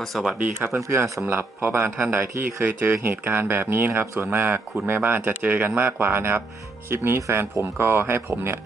ก็สวัสดีครับเพื่อนๆสำหรับพ่อบ้านท่านใดที่เคยเจอเหตุการณ์แบบนี้นะครับ ส่วนมากคุณแม่บ้านจะเจอกันมากกว่านะครับ คลิปนี้แฟนผมก็ให้ผมเนี่ย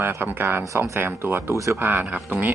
มาทำการซ่อมแซมตัวตู้เสื้อผ้านะครับ ตรงนี้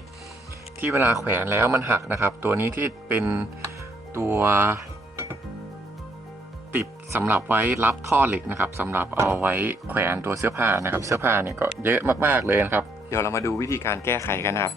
ที่เวลาแขวนแล้วมันหักนะครับ ตัวนี้ที่เป็นตัวติดสำหรับไว้รับท่อเหล็กนะครับสำหรับเอาไว้แขวนตัวเสื้อผ้านะครับ เสื้อผ้าเนี่ยก็เยอะมากๆเลยนะครับ เดี๋ยวเรามาดูวิธีการแก้ไขกันนะครับ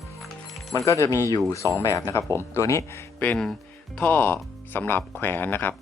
มันก็จะมีอยู่ 2 แบบนะครับผม ตัวนี้เป็นท่อสำหรับแขวนนะครับ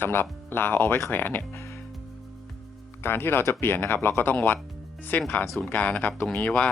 สำหรับราวเอาไว้แขวนเนี่ย การที่เราจะเปลี่ยนนะครับ เราก็ต้องวัดเส้นผ่านศูนย์กลางนะครับ ตรงนี้ว่า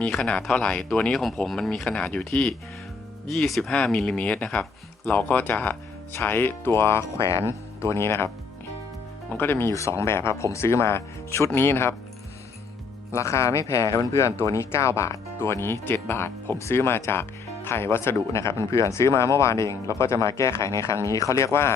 มีขนาดเท่าไหร่ ตัวนี้ของผมมันมีขนาดอยู่ที่ 25มิลลิเมตรนะครับ เราก็จะใช้ตัวแขวนตัวนี้นะครับ มันก็จะมีอยู่ 2 แบบครับ ผมซื้อมาชุดนี้นะครับ ราคาไม่แพงครับเพื่อนๆ ตัวนี้ 9 บาท ตัวนี้ 7 บาท ผมซื้อมาจากไทยวัสดุนะครับเพื่อนๆ ซื้อมาเมื่อวานเอง แล้วก็จะมาแก้ไขในครั้งนี้เขาเรียกว่า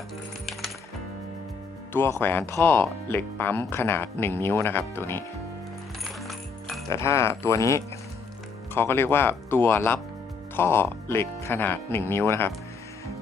ตัวแขวนท่อเหล็กปั๊มขนาด 1 นิ้วนะครับ ตัวนี้ แต่ถ้าตัวนี้เขาก็เรียกว่าตัวรับท่อเหล็กขนาด 1 นิ้วนะครับ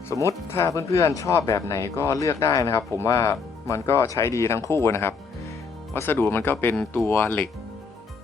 สมมุติถ้าเพื่อนๆ ชอบแบบไหนก็เลือกได้นะครับ ผมว่ามันก็ใช้ดีทั้งคู่นะครับ วัสดุมันก็เป็นตัวเหล็ก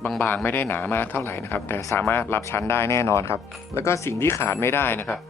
บางๆ ไม่ได้หนามากเท่าไหร่นะครับ แต่สามารถรับชั้นได้แน่นอนครับ แล้วก็สิ่งที่ขาดไม่ได้นะครับ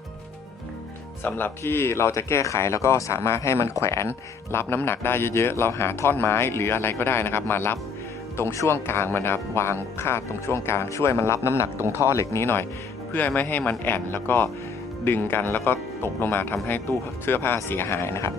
สำหรับที่เราจะแก้ไขแล้วก็สามารถให้มันแขวนรับน้ำหนักได้เยอะๆ เราหาท่อนไม้หรืออะไรก็ได้นะครับ มารับตรงช่วงกลางมันครับวางคาดตรงช่วงกลาง ช่วยมันรับน้ำหนักตรงท่อเหล็กนี้หน่อย เพื่อไม่ให้มันแอนแล้วก็ดึงกันแล้วก็ตกลงมาทำให้ตู้เสื้อผ้าเสียหายนะครับ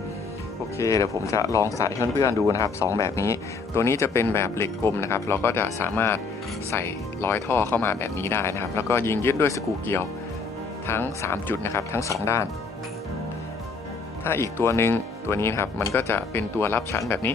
โอเคเดี๋ยวผมจะลองใส่ให้เพื่อนๆดูนะครับสองแบบนี้ ตัวนี้จะเป็นแบบเหล็กกลมนะครับ เราก็จะสามารถใส่ร้อยท่อเข้ามาแบบนี้ได้นะครับ แล้วก็ยิงยึดด้วยสกูเกียวทั้ง 3 จุดนะครับ ทั้ง 2 ด้าน ถ้าอีกตัวหนึ่งตัวนี้นครับ มันก็จะเป็นตัวรับชั้นแบบนี้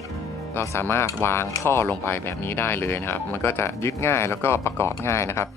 เราสามารถวางท่อลงไปแบบนี้ได้เลยนะครับ มันก็จะยึดง่ายแล้วก็ประกอบง่ายนะครับ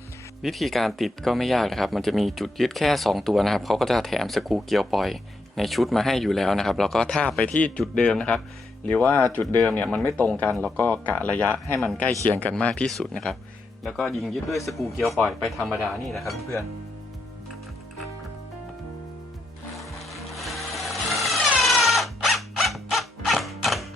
วิธีการติดก็ไม่ยากนะครับ มันจะมีจุดยึดแค่ 2 ตัวนะครับเขาก็จะแถมสกูเกียวปล่อย ในชุดมาให้อยู่แล้วนะครับ แล้วก็ถ้าไปที่จุดเดิมนะครับ หรือว่าจุดเดิมเนี่ยมันไม่ตรงกัน แล้วก็กะระยะให้มันใกล้เคียงกันมากที่สุดนะครับ แล้วก็ยิงยึดด้วยสกูเกียวปล่อยไปธรรมดานี่นะครับเพื่อน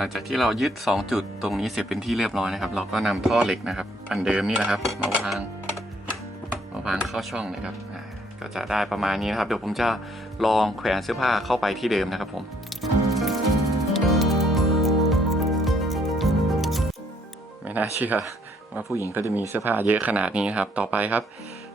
หลังจากที่เรายึด 2 จุดตรงนี้เสร็จเป็นที่เรียบร้อยนะครับ เราก็นำท่อเหล็กนะครับอันเดิมนี่นะครับมาวางมาวางเข้าช่องเลยครับก็จะได้ประมาณนี้นะครับ เดี๋ยวผมจะลองแขวนเสื้อผ้าเข้าไปที่เดิมนะครับผมไม่น่าเชื่อว่าผู้หญิงก็จะมีเสื้อผ้าเยอะขนาดนี้นครับ ต่อไปครับ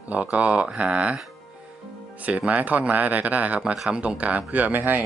เราก็หาเศษไม้ท่อนไม้อะไรก็ได้ครับ มาค้ำตรงกลางเพื่อไม่ให้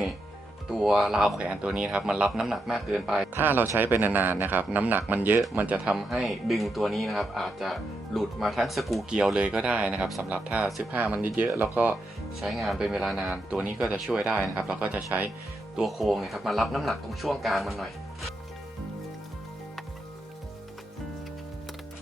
ตัวราวแขวนตัวนี้ครับมันรับน้ำหนักมากเกินไป ถ้าเราใช้ไปนานๆนะครับน้ำหนักมันเยอะมันจะทำให้ดึงตัวนี้นะครับอาจจะหลุดมาทั้งสกูเกียวเลยก็ได้นะครับสำหรับถ้าเสื้อผ้ามันเยอะๆแล้วก็ใช้งานเป็นเวลานาน ตัวนี้ก็จะช่วยได้นะครับ เราก็จะใช้ตัวโครงนะครับมารับน้ำหนักตรงช่วงกลางมันหน่อย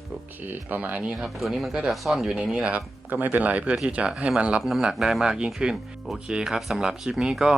โอเคประมาณนี้ครับ ตัวนี้มันก็จะซ่อนอยู่ในนี้แหละครับ ก็ไม่เป็นไรเพื่อที่จะให้มันรับน้ำหนักได้มากยิ่งขึ้น โอเคครับสำหรับคลิปนี้ก็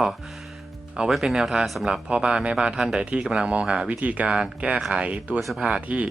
เอาไว้เป็นแนวทางสำหรับพ่อบ้านแม่บ้านท่านใดที่กำลังมองหาวิธีการแก้ไขตัวเสื้อผ้าที่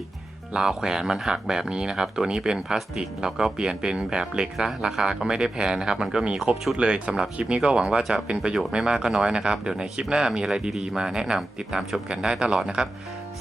ราวแขวนมันหักแบบนี้นะครับ ตัวนี้เป็นพลาสติกเราก็เปลี่ยนเป็นแบบเหล็กซะ ราคาก็ไม่ได้แพงนะครับ มันก็มีครบชุดเลยสำหรับคลิปนี้ก็หวังว่าจะเป็นประโยชน์ไม่มากก็น้อยนะครับ เดี๋ยวในคลิปหน้ามีอะไรดีๆมาแนะนำติดตามชมกันได้ตลอดนะครับ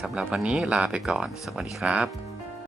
สำหรับวันนี้ลาไปก่อน สวัสดีครับ